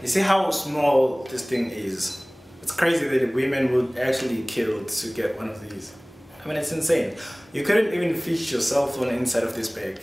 You see how small this thing is? It's crazy that women would actually kill to get one of these. I mean, it's insane. You couldn't even fit your cell phone inside of this bag.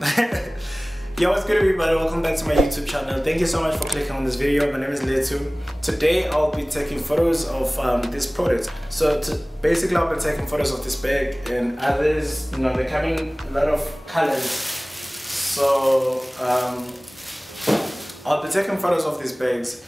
Yo, what's good everybody? Welcome back to my YouTube channel. Thank you so much for clicking on this video. My name is Lethu. Today I'll be taking photos of um, this product. So basically I'll be taking photos of this bag and others, you know, they're coming a lot of colors. So um, I'll be taking photos of these bags.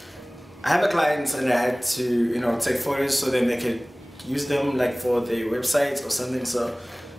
I have a client and I had to, you know, take photos so then they could use them like for their websites or something. So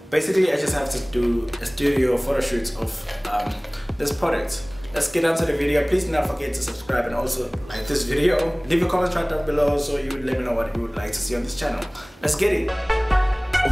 basically I just have to do a studio photo shoot of um, this product. Let's get onto the video. Please do not forget to subscribe and also like this video. Leave a comment right down below so you would let me know what you would like to see on this channel. Let's get it.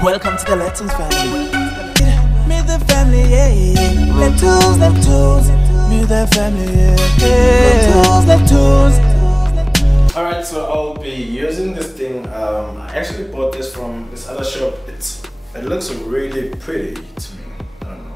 Welcome to the Lettuce family. Meet the family, yeah, yeah. Lettuce. Meet the family, yeah, yeah. Lettuce, Lettuce. Alright, so I'll be using this thing. Um, I actually bought this from this other shop. It's It looks really pretty to me. I don't know.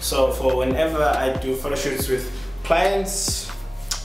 So for whenever I do photo shoots with clients,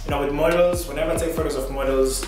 you know, with models, whenever I take photos of models,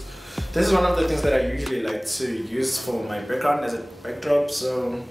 this is one of the things that I usually like to use for my background as a backdrop. So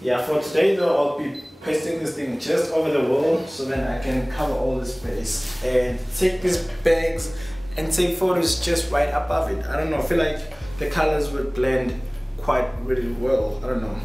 yeah, for today though, I'll be pasting this thing just over the wall so then I can cover all the space and take these bags and take photos just right above it. I don't know, I feel like the colors would blend quite really well. I don't know.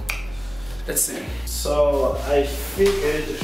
Let's see. So I figured,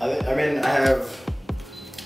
I, I mean, I have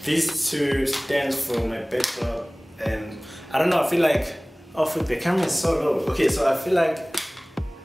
these two stands for my backdrop and I don't know, I feel like, oh the camera is so low. Okay, so I feel like,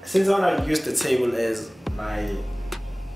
since I want to use the table as my,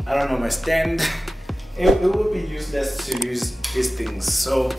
I don't know, my stand, it, it would be useless to use these things. So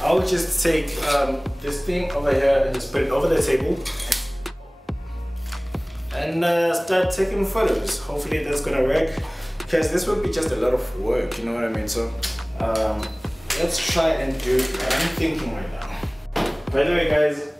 I'll just take um, this thing over here and just put it over the table and uh, start taking photos. Hopefully that's gonna work because this would be just a lot of work, you know what I mean? So um, let's try and do what I'm thinking right now. By the way guys,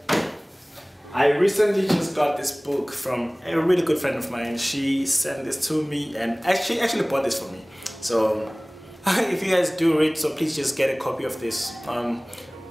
I recently just got this book from a really good friend of mine. She sent this to me and actually actually bought this for me. So if you guys do read, so please just get a copy of this um,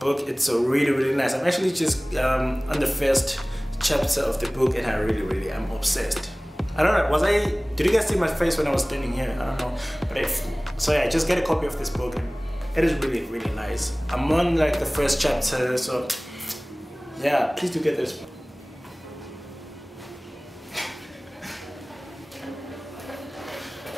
book. It's a really really nice. I'm actually just um, on the first chapter of the book and I really really am obsessed. I don't know, was I, did you guys see my face when I was standing here? I don't know, but if, so yeah, just get a copy of this book. It is really really nice. I'm on like the first chapter, so yeah, please do get this.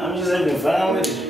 I'm just having fun with it.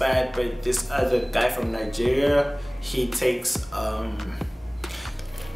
By this other guy from Nigeria. He takes um,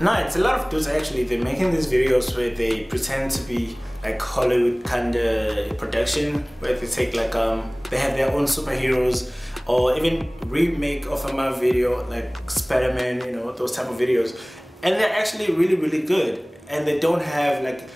no, it's a lot of dudes actually. They're making these videos where they pretend to be like Hollywood kind of production, where they take like um, they have their own superheroes, or even remake of a Marvel video like Spider-Man, you know, those type of videos, and they're actually really really good, and they don't have like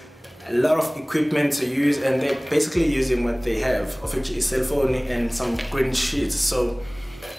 a lot of equipment to use, and they're basically using what they have, of which is cell phone and some green sheets. So.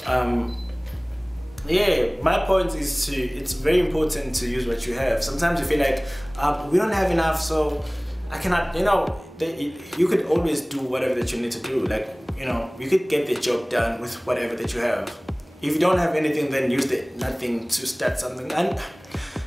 Um, yeah my point is to it's very important to use what you have sometimes you feel like um, we don't have enough so i cannot you know they, you could always do whatever that you need to do like you know you could get the job done with whatever that you have if you don't have anything then use the nothing to start something and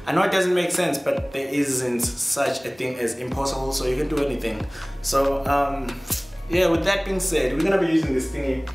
i know it doesn't make sense but there isn't such a thing as impossible so you can do anything. So um yeah with that being said we're gonna be using this thingy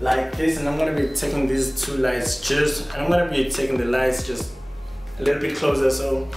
like this and I'm gonna be taking these two lights just and I'm gonna be taking the lights just a little bit closer so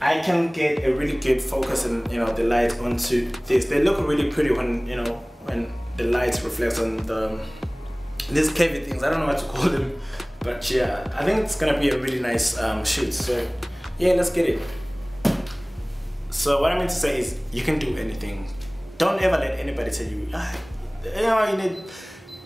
I can get a really good focus and you know the light onto this. They look really pretty when you know when the lights reflect on the these cavity things. I don't know what to call them but yeah I think it's gonna be a really nice um, shoot. So yeah let's get it. So what I mean to say is you can do anything. Don't ever let anybody tell you ah, you know you need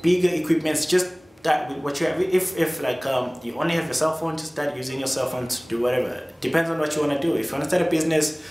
bigger equipments. Just that with what you have if if like um you only have your cell phone just start using your cell phone to do whatever. Depends on what you want to do. If you want to start a business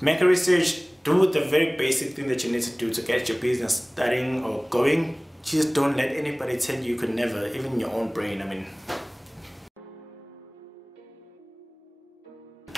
make a research do the very basic thing that you need to do to get your business starting or going just don't let anybody tell you you could never even your own brain i mean.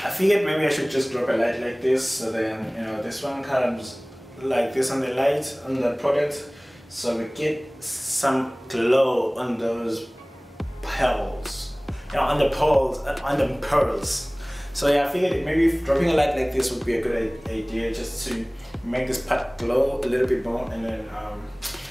I figured maybe I should just drop a light like this so then you know this one comes like this on the light on the product so we get some glow on those pearls. You know on the pearls on the pearls. So yeah I figured maybe dropping a light like this would be a good idea just to make this part glow a little bit more and then um,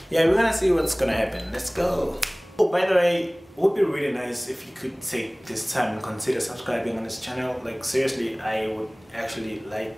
yeah we're gonna see what's gonna happen. Let's go. Oh by the way it would be really nice if you could take this time and consider subscribing on this channel. Like seriously I would actually like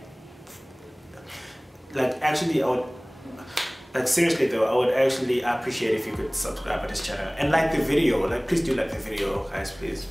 like actually I would like seriously though I would actually appreciate if you could subscribe to this channel and like the video. Like please do like the video guys please.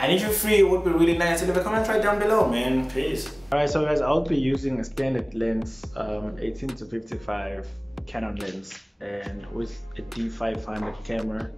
And if you're free it would be really nice. To leave a comment right down below man please. Alright so guys I'll be using a standard lens um 18 to 55 Canon lens and with a D500 camera.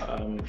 Um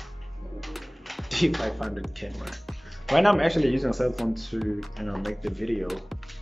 D500 camera. Right now I'm actually using a cell phone to you know make the video.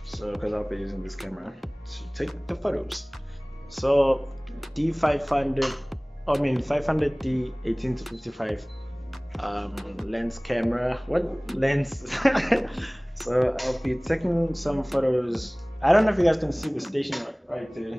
So because I'll be using this camera to take the photos. So D500 I mean 500D 18 to 55 um, lens camera. What lens? So I'll be taking some photos. I don't know if you guys can see the station right there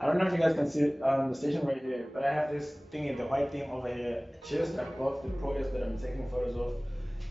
I don't know if you guys can see um, the station right here, but I have this thing, in the white thing over here, just above the product that I'm taking photos of.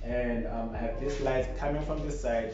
And um, I have this light coming from this side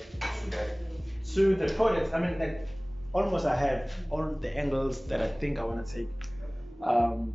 to the product. I mean, like almost I have all the angles that I think I want to take. Um,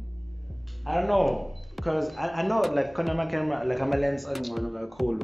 I don't know, because I, I know like when I'm a camera, like I'm a lens on one cool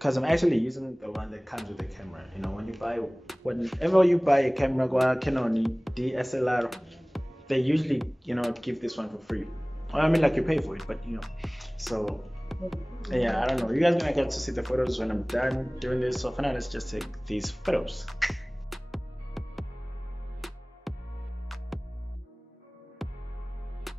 because I'm actually using the one that comes with the camera. You know, when you buy, whenever you buy a camera, Canon DSLR, they usually, you know, give this one for free. I mean, like you pay for it, but you know, so yeah, I don't know. You guys gonna get to see the photos when I'm done doing this. So for now, let's just take these photos.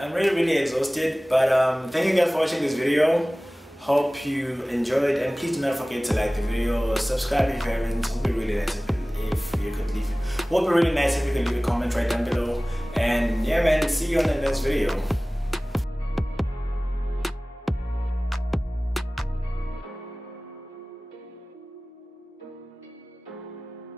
I'm really really exhausted but um, thank you guys for watching this video. Hope you enjoyed and please do not forget to like the video subscribe if you haven't. It would be really nice if you could leave it would be really nice if you could leave a comment right down below. And yeah man see you on the next video